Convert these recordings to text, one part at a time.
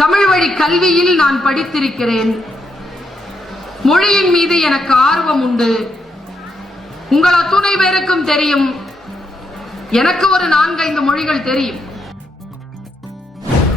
தமிழ் வழி கல்வியில் நான் படித்திருக்கிறேன். மொழியின் மீது எனக்கு ஆர்வம் உண்டு. உங்கள் அத்துணை பேருக்கும் தெரியும். எனக்கு ஒரு நான்கைந்து மொழிகள் தெரியும்.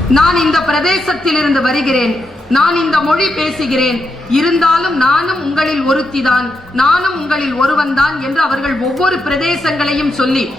நான் இந்த பிரதேசத்தில் இருந்து வருகிறேன். நான் இந்த மொழி பேசுகிறேன். இருந்தாலும் நானும் உங்களில் ஒருத்திதான். நானும் உங்களில் ஒருவன் தான் என்று அவர்கள் ஒவ்வொரு பிரதேசங்களையும் சொல்லி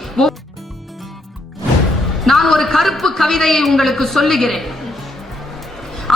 நான் ஒரு கருப்பு கவிதையை உங்களுக்கு சொல்லுகிறேன்.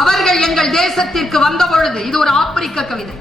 அவர்கள் எங்கள் தேசத்திற்கு வந்த பொழுது இது ஒரு ஆப்பிரிக்க கவிதை.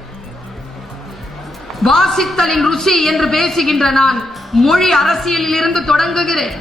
வாசித்தலின் ருசி என்று பேசுகின்ற நான் மொழி அரசியலில் இருந்து தொடங்குகிறேன்.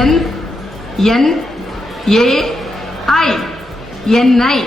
என் என் ஏ ஐ என்ஐ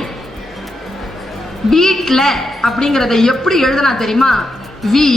வீட்டில் அப்படிங்கிறத எப்படி எழுதுனா தெரியுமா? வி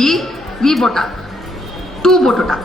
வி போட்டா. டூ போட்டுட்டா.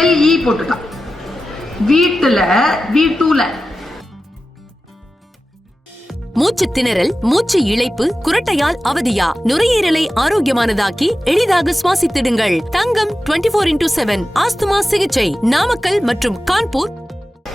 எல்இ e போட்டுட்டான் வீட்டுல வி டூல மூச்சு திணறல் மூச்சு இழைப்பு குரட்டையால் அவதியா? நுரையீரலை ஆரோக்கியமானதாக்கி எளிதாக சுவாசித்திடுங்கள். Thangam 24 four into seven asthma சிகிச்சை. நாமக்கல் மற்றும் கான்பூர்.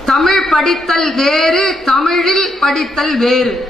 தமிழ் படித்தல் வேறு தமிழில் படித்தல் வேறு.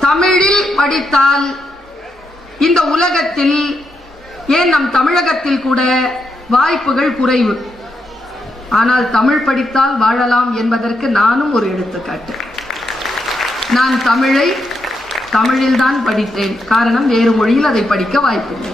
தமிழில் படித்தால் இந்த உலகத்தில் ஏன் நம் தமிழகத்தில் கூட வாய்ப்புகள் குறைவு? ஆனால் தமிழ் படித்தால் வாழலாம் என்பதற்கு நானும் ஒரு எடுத்துக்காட்டு. நான் தமிழை தமிழில்தான் படித்தேன். காரணம் வேறு மொழியில் அதை படிக்க வாய்ப்பில்லை.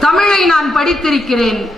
தமிழை நான் படித்திருக்கிறேன்.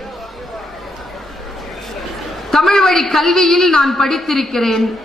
தமிழ் வழி கல்வியில் நான் படித்திருக்கிறேன்.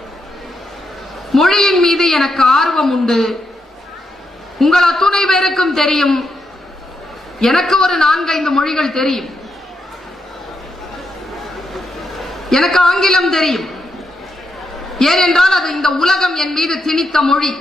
மொழியின் மீது எனக்கு ஆர்வம் உண்டு. உங்கள் அத்துணை பேருக்கும் தெரியும். எனக்கு ஒரு நான்கைந்து மொழிகள் தெரியும். எனக்கு ஆங்கிலம் தெரியும். ஏனென்றால் அது இந்த உலகம் என் மீது திணித்த மொழி.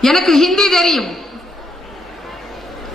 எனக்கு ஹிந்தி தெரியும்.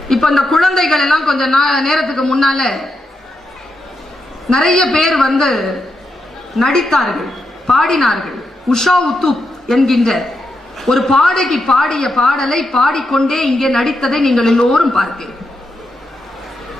இப்ப இந்த குழந்தைகள் எல்லாம் கொஞ்சம் நேரத்துக்கு முன்னால நிறைய பேர் வந்து நடித்தார்கள் பாடினார்கள். உஷா உத்துப் என்கின்ற ஒரு பாடகி பாடிய பாடலை பாடிக்கொண்டே இங்கே நடித்ததை நீங்கள் எல்லோரும் பார்ப்பீர்கள்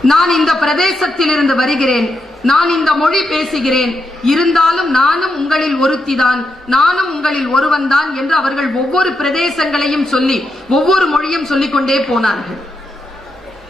நான் இந்த பிரதேசத்தில் இருந்து வருகிறேன். நான் இந்த மொழி பேசுகிறேன். இருந்தாலும் நானும் உங்களில் ஒருத்திதான். நானும் உங்களில் ஒருவன் தான் என்று அவர்கள் ஒவ்வொரு பிரதேசங்களையும் சொல்லி ஒவ்வொரு மொழியும் சொல்லிக் கொண்டே போனார்கள்.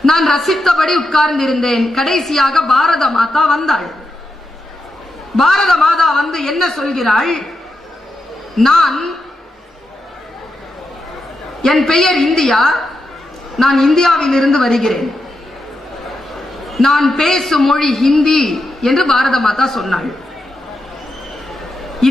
நான் ரசித்தபடி உட்கார்ந்திருந்தேன். கடைசியாக பாரத மாதா வந்தாள். பாரத மாதா வந்து என்ன சொல்கிறாள்? நான் என் பெயர் இந்தியா. நான் இந்தியாவில் இருந்து வருகிறேன். நான் பேசும் மொழி ஹிந்தி என்று பாரத மாதா சொன்னாள்.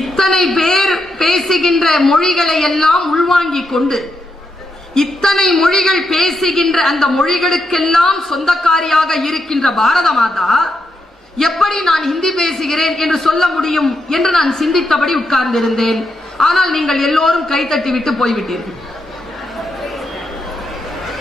இத்தனை பேர் பேசுகின்ற மொழிகளை எல்லாம் உள்வாங்கிக் கொண்டு இத்தனை மொழிகள் பேசுகின்ற அந்த மொழிகளுக்கெல்லாம் சொந்தக்காரியாக இருக்கின்ற பாரத மாதா எப்படி நான் ஹிந்தி பேசுகிறேன் என்று சொல்ல முடியும் என்று நான் சிந்தித்தபடி உட்கார்ந்திருந்தேன். ஆனால் நீங்கள் எல்லோரும் கைத்தட்டி விட்டு போய்விட்டீர்கள்.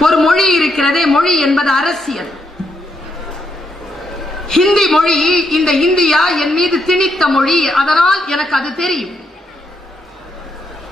ஒரு மொழி இருக்கிறதே மொழி என்பது அரசியல். ஹிந்தி மொழி இந்த இந்தியா என் மீது திணித்த மொழி அதனால் எனக்கு அது தெரியும்.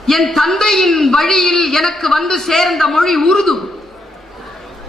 என் தந்தையின் வழியில் எனக்கு வந்து சேர்ந்த மொழி உருது.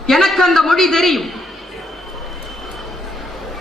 எனக்கு அந்த மொழி தெரியும்.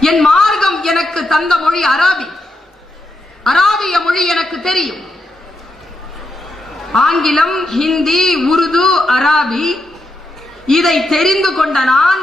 என் மார்க்கம் எனக்கு தந்த மொழி அராபி. அராபிய மொழி எனக்கு தெரியும். ஆங்கிலம் ஹிந்தி உருது அராபி. இதை தெரிந்து கொண்ட நான்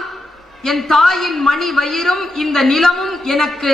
என் தாயின் மணி வயிறும் இந்த நிலமும் எனக்கு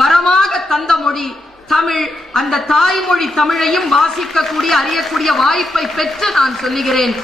வரமாக தந்த மொழி. தமிழ் அந்த தாய்மொழி தமிழையும் வாசிக்கக்கூடிய அறியக்கூடிய வாய்ப்பை பெற்று நான் சொல்லுகிறேன்.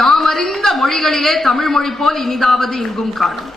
யாமறிந்த மொழிகளிலே தமிழ் மொழி போல் இனிதாவது இங்கும் காணும்.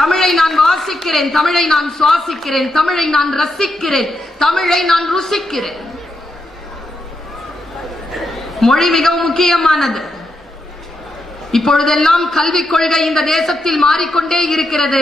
தமிழை நான் வாசிக்கிறேன் தமிழை நான் சுவாசிக்கிறேன் தமிழை நான் ரசிக்கிறேன் தமிழை நான் ருசிக்கிறேன். மொழி மிகவும் முக்கியமானது. இப்பொழுதெல்லாம் கல்விக் கொள்கை இந்த தேசத்தில் மாறிக்கொண்டே இருக்கிறது.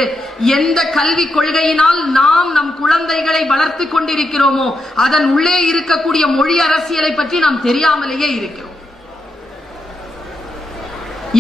எந்த கல்விக் கொள்கையினால் நாம் நம் குழந்தைகளை வளர்த்து கொண்டிருக்கிறோமோ அதன் உள்ளே இருக்கக்கூடிய மொழி அரசியலை பற்றி நாம் தெரியாமலேயே இருக்கிறோம்.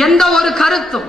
எந்த ஒரு கருத்தும்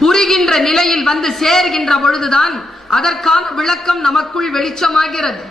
புரிகின்ற நிலையில் வந்து சேர்கின்ற பொழுதுதான் அதற்கான விளக்கம் நமக்குள் வெளிச்சமாகிறது.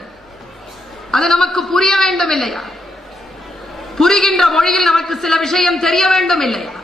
அது நமக்கு புரிய வேண்டும் இல்லையா புரிகின்ற மொழியில் நமக்கு சில விஷயம் தெரிய வேண்டும் இல்லையா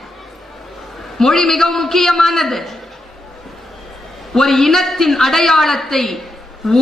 மொழி மிகவும் முக்கியமானது. ஒரு இனத்தின் அடையாளத்தை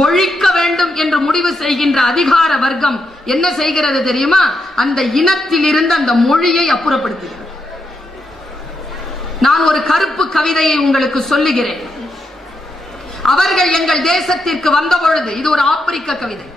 ஒழிக்க வேண்டும் என்று முடிவு செய்கின்ற அதிகார வர்க்கம் என்ன செய்கிறது தெரியுமா? அந்த இனத்தில் இருந்து அந்த மொழியை அப்புறப்படுத்துகிறது. நான் ஒரு கருப்பு கவிதையை உங்களுக்கு சொல்லுகிறேன். அவர்கள் எங்கள் தேசத்திற்கு வந்த பொழுது இது ஒரு ஆப்பிரிக்க கவிதை.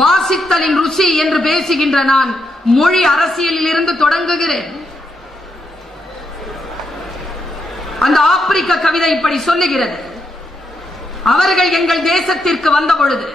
வாசித்தலின் ருசி என்று பேசுகின்ற நான் மொழி அரசியலில் இருந்து தொடங்குகிறேன். அந்த ஆப்பிரிக்க கவிதை இப்படி சொல்லுகிறது. அவர்கள் எங்கள் தேசத்திற்கு வந்த பொழுது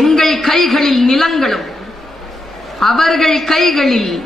எங்கள் கைகளில் நிலங்களும் அவர்கள் கைகளில்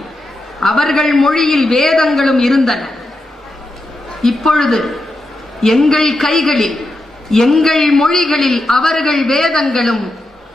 அவர்கள் மொழியில் வேதங்களும் இருந்தன. இப்பொழுது எங்கள் கைகளில் எங்கள் மொழிகளில் அவர்கள் வேதங்களும்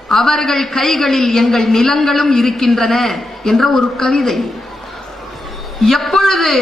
அவர்கள் கைகளில் எங்கள் நிலங்களும் இருக்கின்றன என்ற ஒரு கவிதை. எப்பொழுது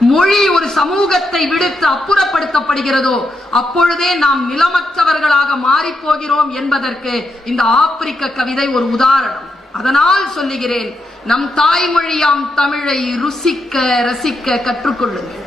மொழி ஒரு சமூகத்தை விடுத்து அப்புறப்படுத்தப்படுகிறதோ அப்பொழுதே நாம் நிலமற்றவர்களாக மாறிப்போகிறோம் என்பதற்கு இந்த ஆப்பிரிக்க கவிதை ஒரு உதாரணம். அதனால் சொல்லுகிறேன் நம் தாய்மொழியாம் தமிழை ருசிக்க ரசிக்க கற்றுக்கொள்ளுங்கள்.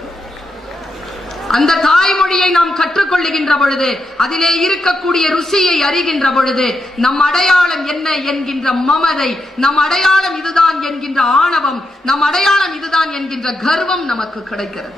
அந்த தாய்மொழியை நாம் கற்றுக்கொள்ளுகின்ற பொழுது அதிலே இருக்கக்கூடிய ருசியை அறிகின்ற பொழுது நம் அடையாளம் என்ன என்கின்ற மமதை நம் அடையாளம் இதுதான் என்கின்ற ஆணவம் நம் அடையாளம் இதுதான் என்கின்ற கர்வம் நமக்கு கிடைக்கிறது.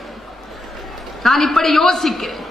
நான் இப்படி யோசிக்கிறேன்.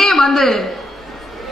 ஏன் வந்து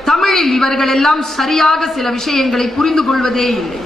தமிழில் இவர்கள் எல்லாம் சரியாக சில விஷயங்களை புரிந்து கொள்வதே இல்லை?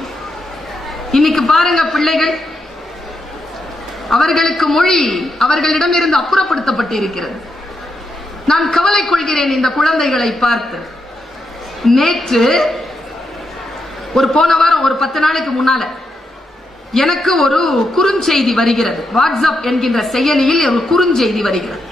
இன்னைக்கு பாருங்க பிள்ளைகள் அவர்களுக்கு மொழி அவர்களிடமிருந்து அப்புறப்படுத்தப்பட்டு இருக்கிறது நான் கவலை கொள்கிறேன் இந்த குழந்தைகளை பார்த்து. நேற்று ஒரு போன வாரம் ஒரு பத்து நாளைக்கு முன்னால எனக்கு ஒரு குறுஞ்செய்தி வருகிறது. வாட்ஸ்அப் என்கின்ற செயலியில் ஒரு குறுஞ்செய்தி வருகிறது.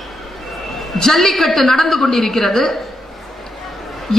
ஜல்லிக்கட்டு நடந்து கொண்டிருக்கிறது.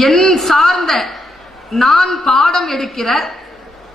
என் சார்ந்த நான் பாடம் எடுக்கிற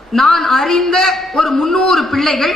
நான் அறிந்த ஒரு முன்னூறு பிள்ளைகள்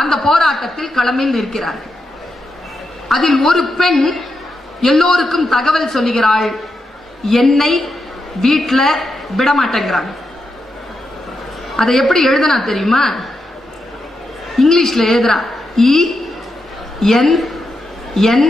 அந்த போராட்டத்தில் களமில் நிற்கிறார்கள். அதில் ஒரு பெண் எல்லோருக்கும் தகவல் சொல்லுகிறாள் என்னை வீட்டில் விடமாட்டேங்கிறாங்க. அதை எப்படி எழுதுனா தெரியுமா? இங்கிலீஷில் எழுதுறா இ என் என்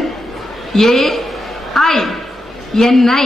ஏ ஐ என்ஐ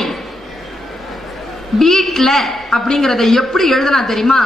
வீட்டில் அப்படிங்கிறத எப்படி எழுதுனா தெரியுமா?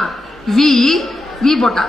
வி வி போட்டா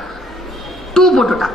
டூ போட்டுட்டா.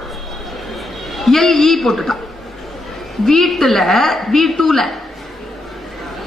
எல்இ போட்டுட்டான். வீட்டுல வீட்டுல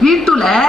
வீட்டுல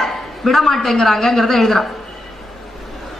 விட மாட்டேங்கிறாங்கிறத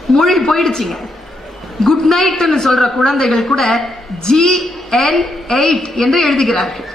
மொழி போயிடுச்சுங்க. குட் நைட்னு சொல்ற குழந்தைகள் கூட ஜி என் எயிட் என்று எழுதுகிறார்கள்.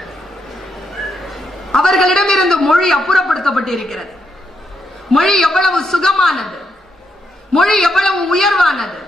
அவர்களிடம் இருந்து மொழி அப்புறப்படுத்தப்பட்டு இருக்கிறது மொழி எவ்வளவு சுகமானது? மொழி எவ்வளவு உயர்வானது?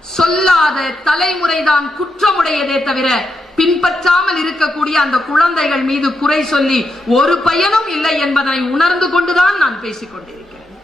சொல்லாத தலைமுறைதான் குற்றமுடையதே தவிர பின்பற்றாமல் இருக்கக்கூடிய அந்த குழந்தைகள் மீது குறை சொல்லி ஒரு பயனும் இல்லை என்பதனை உணர்ந்து கொண்டுதான் நான் பேசிக் கொண்டிருக்கிறேன்.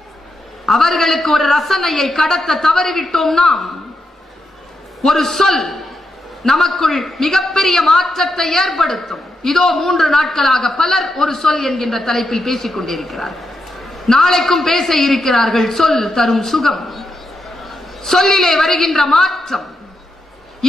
அவர்களுக்கு ஒரு ரசனையை கடத்த தவறிவிட்டோம் நாம். ஒரு சொல் நமக்குள் மிகப்பெரிய மாற்றத்தை ஏற்படுத்தும். இதோ மூன்று நாட்களாக பலர் ஒரு சொல் என்கின்ற தலைப்பில் பேசிக் கொண்டிருக்கிறார்கள் நாளைக்கும் பேச இருக்கிறார்கள் சொல் தரும் சுகம். சொல்லிலே வருகின்ற மாற்றம்.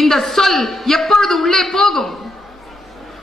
இந்த சொல் எப்பொழுது உள்ளே போகும்?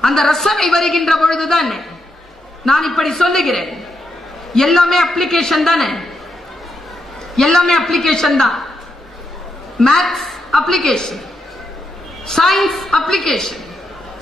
அந்த ரசனை வருகின்ற பொழுதுதான் நான் இப்படி சொல்லுகிறேன். எல்லாமே அப்ளிகேஷன் தானே? எல்லாமே அப்ளிகேஷன் தான். Maths application science application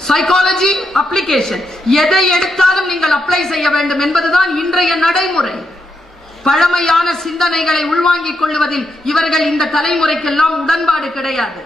psychology application எதை எடுத்தாலும் நீங்கள் அப்ளை செய்ய வேண்டும் என்பதுதான் இன்றைய நடைமுறை. பழமையான சிந்தனைகளை உள்வாங்கிக் கொள்வதில் இவர்கள் இந்த தலைமுறைக்கெல்லாம் உடன்பாடு கிடையாது.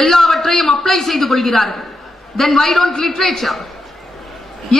எல்லாவற்றையும் அப்ளை செய்து கொள்கிறார்கள். தென் வை டோன்ட் லிட்ரேச்சர்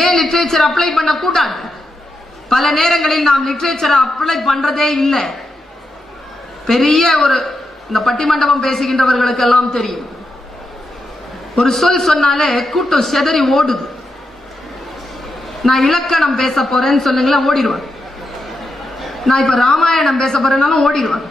ஏன் லிட்ரேச்சர் அப்ளை பண்ணக்கூடாது? பல நேரங்களில் நாம் லிட்ரேச்சரை அப்ளை பண்றதே இல்லை. பெரிய ஒரு இந்த பட்டிமண்டபம் பேசுகின்றவர்களுக்கு எல்லாம் தெரியும். ஒரு சொல் சொன்னாலே கூட்டம் செதறி ஓடுது. நான் இலக்கணம் பேச போறேன்னு சொல்லுங்களேன் ஓடிடுவேன் நான் இப்ப ராமாயணம் பேச போறேன்னாலும் ஓடிடுவேன்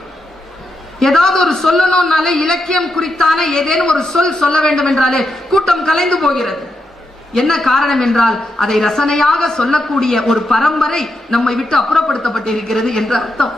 ஏதாவது ஒரு சொல்லணும்னாலே இலக்கியம் குறித்தான ஏதேனும் ஒரு சொல் சொல்ல வேண்டும் என்றாலே கூட்டம் கலைந்து போகிறது. என்ன காரணம் என்றால் அதை ரசனையாக சொல்லக்கூடிய ஒரு பரம்பரை நம்மை விட்டு அப்புறப்படுத்தப்பட்டிருக்கிறது என்று அர்த்தம்.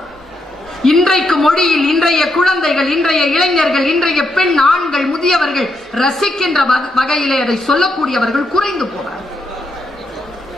இன்றைக்கு மொழியில் இன்றைய குழந்தைகள் இன்றைய இளைஞர்கள் இன்றைய பெண் ஆண்கள் முதியவர்கள் ரசிக்கின்ற வகையிலே அதை சொல்லக்கூடியவர்கள் குறைந்து போகிறார்கள்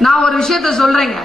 நான் ஒரு விஷயத்த சொல்றேங்க.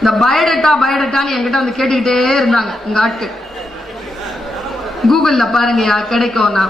இந்த பயோடேட்டா பயோடேட்டான்னு என்கிட்ட வந்து கேட்டுக்கிட்டே இருந்தாங்க உங்க ஆட்கள். கூகுளில் பாருங்கயா கிடைக்கும்னா.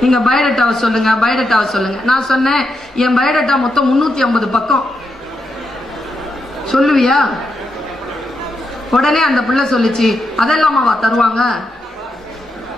நீங்க பயோடேட்டாவை சொல்லுங்க பயோடேட்டாவை சொல்லுங்க. நான் சொன்னேன் என் பயோடேட்டா மொத்தம் முன்னூத்தி ஐம்பது பக்கம். சொல்லுவியா? உடனே அந்த பிள்ளை சொல்லிச்சு அதெல்லாமாவா தருவாங்க?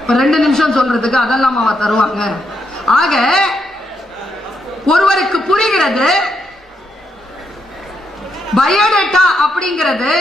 இப்ப ரெண்டு நிமிஷம் சொல்றதுக்கு அதெல்லாமாவா தருவாங்க? ஆக ஒருவருக்கு புரிகிறது பயோடேட்டா அப்படிங்கிறது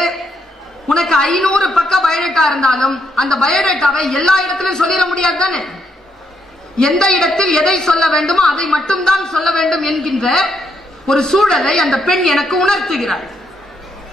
உனக்கு ஐநூறு பக்கம் பயோடேட்டா இருந்தாலும் அந்த பயோடேட்டாவை எல்லா இடத்திலும் சொல்லிட முடியாது தானே? எந்த இடத்தில் எதை சொல்ல வேண்டுமோ அதை மட்டும்தான் சொல்ல வேண்டும் என்கின்ற ஒரு சூழலை அந்த பெண் எனக்கு உணர்த்துகிறாள்.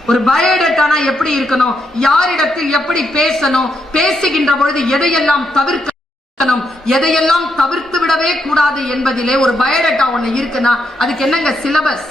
ஒரு பயோடேட்டானா எப்படி இருக்கணும்? யாரிடத்தில் எப்படி பேசணும்? பேசுகின்ற பொழுது எதையெல்லாம் தவிர்க்கணும்? எதையெல்லாம் தவிர்த்து விடவே கூடாது என்பதிலே ஒரு பயோடேட்டா ஒண்ணு இருக்குன்னா அதுக்கு என்னங்க சிலபஸ்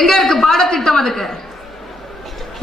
எங்க இருக்கு பாடத்திட்டம் அதுக்கு?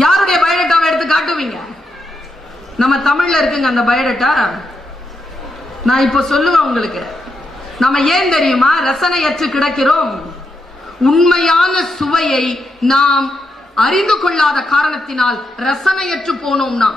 யாருடைய பயோடேட்டாவை எடுத்து காட்டுவீங்க? நம்ம தமிழ்ல இருக்குங்க அந்த பயோடேட்டா. நான் இப்ப சொல்லுவேன் உங்களுக்கு. நம்ம ஏன் தெரியுமா? ரசனையற்று கிடக்கிறோம். உண்மையான சுவையை நாம் அறிந்து கொள்ளாத காரணத்தினால் ரசனையற்று போனோம்னா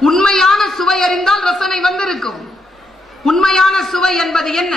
உண்மையான சுவை அறிந்தால் ரசனை வந்திருக்கும். உண்மையான சுவை என்பது என்ன?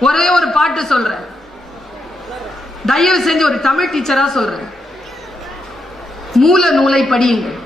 ஒரே ஒரு பாட்டு சொல்றேன். தயவு செஞ்சு ஒரு தமிழ் டீச்சரா சொல்றேன். மூல நூலை படியுங்கள்.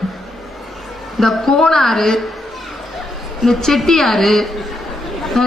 இந்த கோணாறு இந்த செட்டியாறு இந்த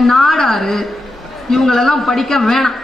இவங்களெல்லாம் படிக்க வேணாம்.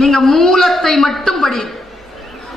நீங்க மூலத்தை மட்டும் படி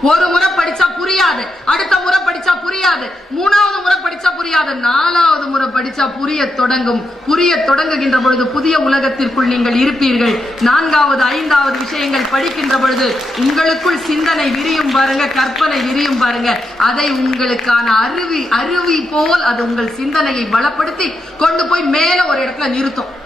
ஒரு முறை படிச்சா புரியாது அடுத்த முறை படிச்சா புரியாது மூணாவது முறை படிச்சா புரியாது நாலாவது முறை படிச்சா புரிய தொடங்கும் புரிய தொடங்குகின்ற பொழுது புதிய உலகத்திற்குள் நீங்கள் இருப்பீர்கள். நான்காவது ஐந்தாவது விஷயங்கள் படிக்கின்ற பொழுது உங்களுக்குள் சிந்தனை விரியும் பாருங்க கற்பனை விரியும் பாருங்க. அதை உங்களுக்கான அருவி அருவி போல் அது உங்கள் சிந்தனையை பலப்படுத்தி கொண்டு போய் மேல ஒரு இடத்துல நிறுத்தும்.